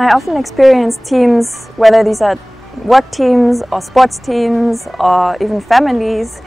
I often experience teams, whether these are work teams or sports teams or even families,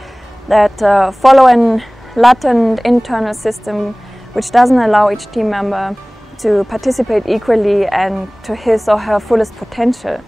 that uh, follow an latent internal system which doesn't allow each team member to participate equally and to his or her fullest potential.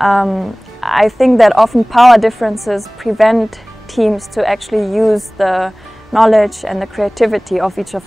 Um, I think that often power differences prevent teams to actually use the knowledge and the creativity of each of,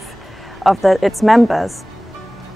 of the, its members.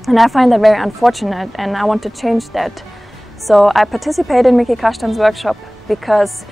And I find that very unfortunate and I want to change that. So I participate in Miki Kashtan's workshop because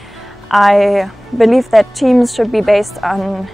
I believe that teams should be based on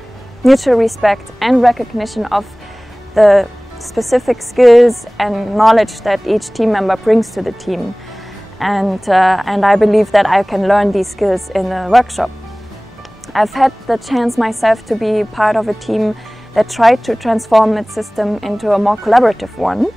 mutual respect and recognition of the specific skills and knowledge that each team member brings to the team. And, uh, and I believe that I can learn these skills in a workshop. I've had the chance myself to be part of a team that tried to transform its system into a more collaborative one.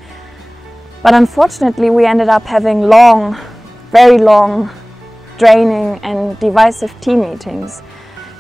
But unfortunately, we ended up having long, very long, draining and divisive team meetings.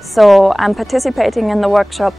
So I'm participating in the workshop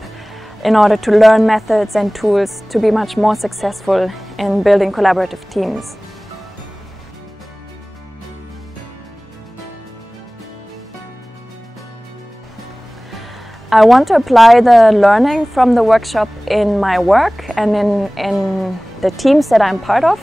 in order to learn methods and tools to be much more successful in building collaborative teams. I want to apply the learning from the workshop in my work and in, in the teams that I'm part of,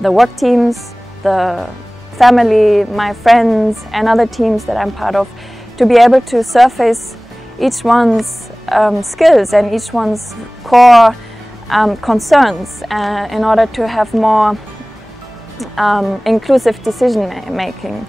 the work teams, the family, my friends and other teams that I'm part of, to be able to surface each one's um, skills and each one's core um, concerns uh, in order to have more um, inclusive decision ma making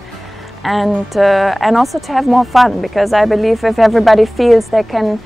and, uh, and also to have more fun because I believe if everybody feels they can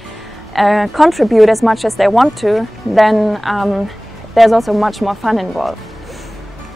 uh, contribute as much as they want to, then um, there's also much more fun involved.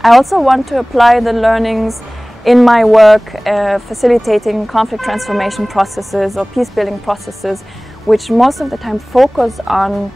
I also want to apply the learnings in my work uh, facilitating conflict transformation processes or peace building processes which most of the time focus on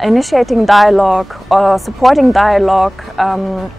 initiating dialogue or supporting dialogue um,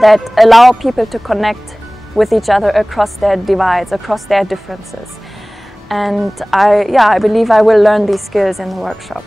that allow people to connect with each other across their divides, across their differences. And I, yeah, I believe I will learn these skills in the workshop.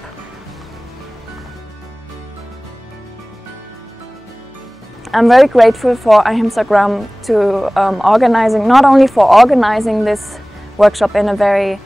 I'm very grateful for Ahimsa Gram to um, organizing, not only for organizing this workshop in a very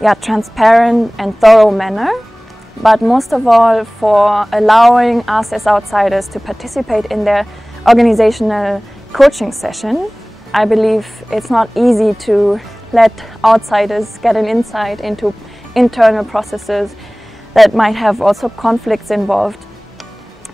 yeah, transparent and thorough manner, but most of all for allowing us as outsiders to participate in their organizational coaching session I believe it's not easy to let outsiders get an insight into internal processes that might have also conflicts involved.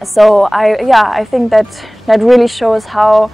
So I, yeah, I think that that really shows how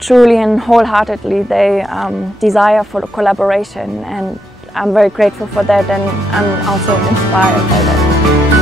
truly and wholeheartedly they um, desire for collaboration and I'm very grateful for that and I'm also inspired by that.